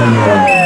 Voilà,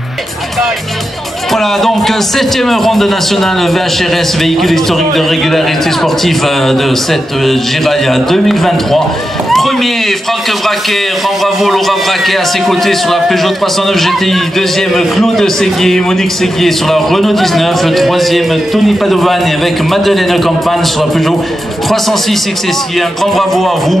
donc septième ronde nationale VHRS, véhicule historique de régularité sportive euh, de cette euh, Giraille 2023. Premier, Franck Vraquet, rend bravo Laura Vraquet à ses côtés sur la Peugeot 309 GTI. Deuxième, Claude Séguier, Monique Séguier sur la Renault 19. Troisième, Tony Padovani avec Madeleine Campagne sur la Peugeot 306 XSI. Un grand bravo à vous.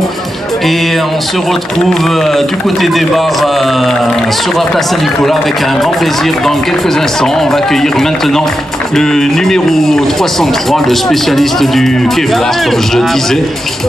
Et on se retrouve euh, du côté des bars euh, sur la place Saint-Nicolas avec un grand plaisir dans quelques instants. On va accueillir maintenant le numéro 303, le spécialiste du Kevlar, comme je le disais.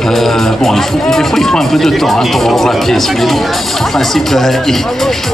Euh, bon, il faut, des fois il faut un peu de temps hein, pour rendre la pièce, mais bon, en principe, il,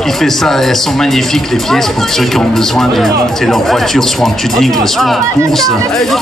il fait ça, elles sont magnifiques les pièces pour ceux qui ont besoin de monter leur voiture, soit en tuning, soit en course.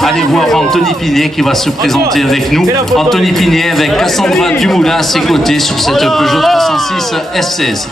Allez voir Anthony Pinet qui va se présenter avec nous. Anthony Pinet avec Cassandra Dumoulin à ses côtés sur cette Peugeot 306 S16.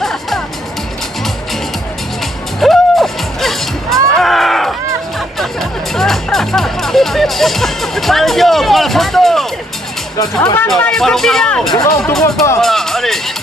Allez, prends la photo On va faire le copinage Devant, on te voit pas Voilà, allez Bravo